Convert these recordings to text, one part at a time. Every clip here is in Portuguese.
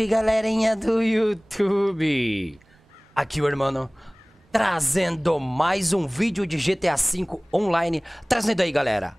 Salve, galerinha do YouTube! Aqui o irmão trazendo mais um vídeo de GTA V online, trazendo aí, galera,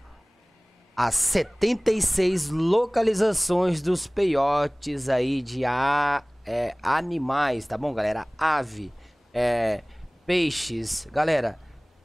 as 76 localizações dos peiotes aí de a, é, animais, tá bom, galera? Ave, é, peixes, galera,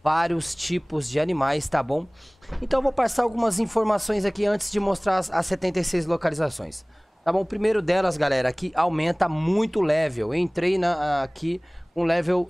vários tipos de animais, tá bom? Então vou passar algumas informações aqui antes de mostrar as, as 76 localizações. Tá bom? O primeiro delas, galera, aqui aumenta muito o level. Eu entrei na, aqui com level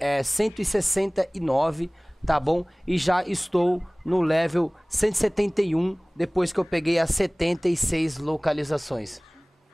é, 169, tá bom? E já estou no level 171 depois que eu peguei as 76 localizações.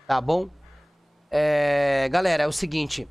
Tá bom? É, galera, é o seguinte.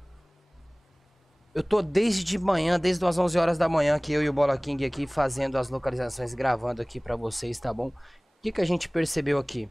Eu tô desde de manhã, desde as 11 horas da manhã que eu e o Bola King aqui fazendo as localizações, gravando aqui pra vocês, tá bom? O que, que a gente percebeu aqui?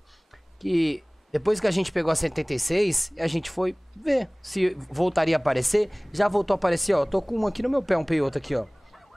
Que depois que a gente pegou a 76, a gente foi ver se voltaria a aparecer. Já voltou a aparecer, ó. Tô com um aqui no meu pé, um peioto aqui, ó.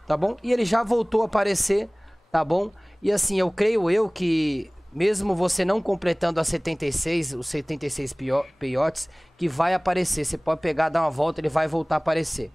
Tá bom? E ele já voltou a aparecer, tá bom? E assim, eu creio eu que mesmo você não completando a 76, os 76 peiotes, que vai aparecer. Você pode pegar, dar uma volta, ele vai voltar a aparecer.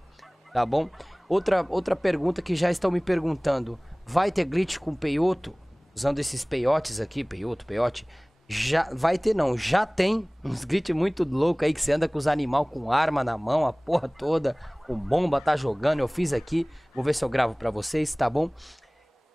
Tá bom? Outra, outra pergunta que já estão me perguntando. Vai ter glitch com peioto? Usando esses peiotes aqui, peioto, peiote. Já, vai ter não, já tem uns glitch muito louco aí que você anda com os animais com arma na mão, a porra toda, com bomba, tá jogando. Eu fiz aqui, vou ver se eu gravo pra vocês, tá bom?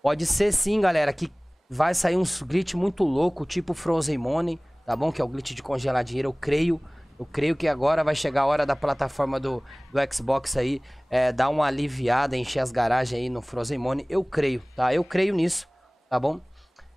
Pode ser sim, galera, que vai sair uns glitch muito louco, tipo Frozen Money, tá bom? Que é o glitch de congelar dinheiro, eu creio. Eu creio que agora vai chegar a hora da plataforma do, do Xbox aí é, dar uma aliviada, encher as garagens aí no Frozen Money. Eu creio, tá? Eu creio nisso, tá bom?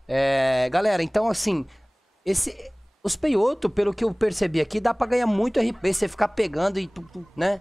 É, galera, então assim, esse, os peioto, pelo que eu percebi aqui, dá pra ganhar muito RP. Você ficar pegando e, né?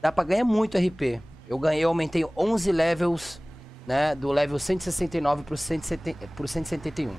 Dá pra ganhar muito RP. Eu ganhei, eu aumentei 11 levels né, do level 169 pro, 170, pro 171,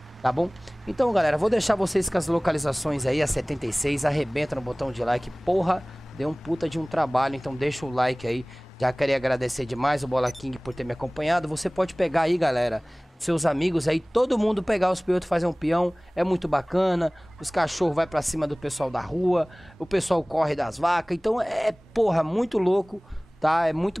tá bom? Então, galera, vou deixar vocês com as localizações aí, a 76, arrebenta no botão de like, porra, deu um puta de um trabalho, então deixa o like aí, já queria agradecer demais o Bola King por ter me acompanhado, você pode pegar aí, galera, seus amigos aí, todo mundo pegar os peões fazer um peão, é muito bacana, os cachorros vai para cima do pessoal da rua, o pessoal corre das vacas, então é, porra, muito louco, tá? É muito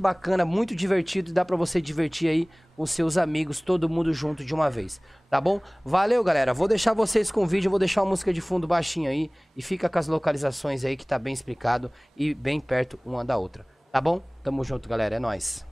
bacana, muito divertido e dá pra você divertir aí com seus amigos, todo mundo junto de uma vez, tá bom? Valeu, galera. Vou deixar vocês com o vídeo, vou deixar uma música de fundo baixinho aí e fica com as localizações aí que tá bem explicado e bem perto uma da outra, tá bom? Tamo junto, galera. É nóis.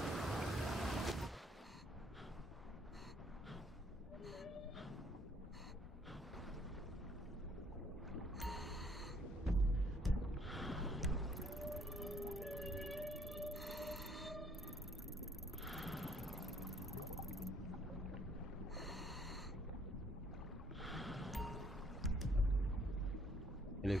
Ele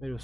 Número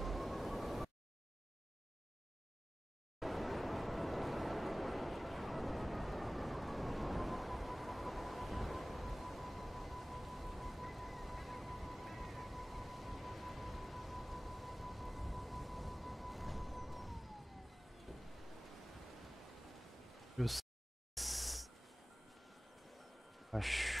Acho.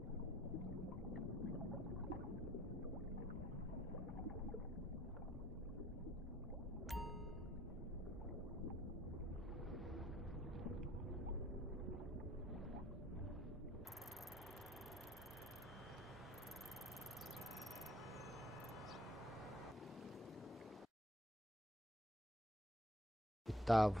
Oitavo.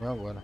E agora?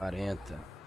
Quarenta.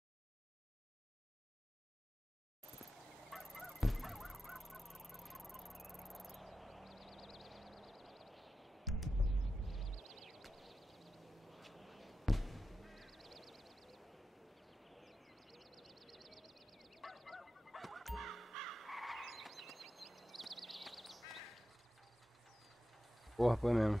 Porra, foi mesmo.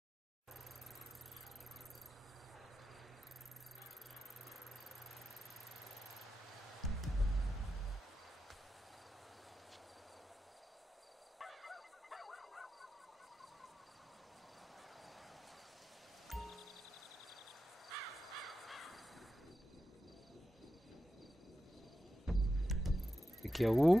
Aqui é o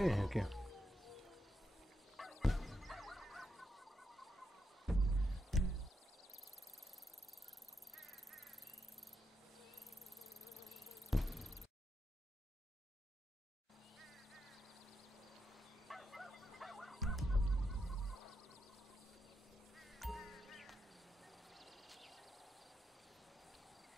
Yeah, okay.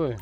Foi.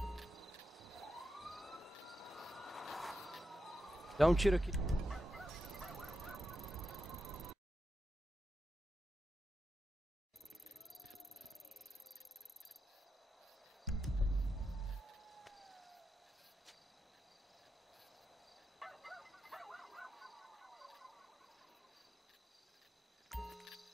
Dá um tiro aqui.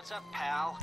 What's up, pal?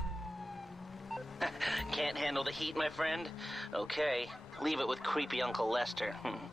Can't handle the heat, my friend? Okay, leave it with creepy Uncle Lester. Hmm.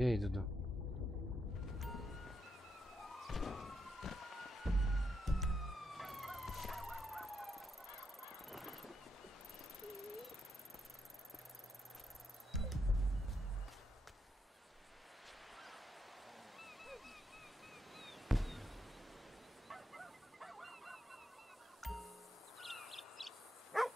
E aí, Dudu?